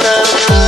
love.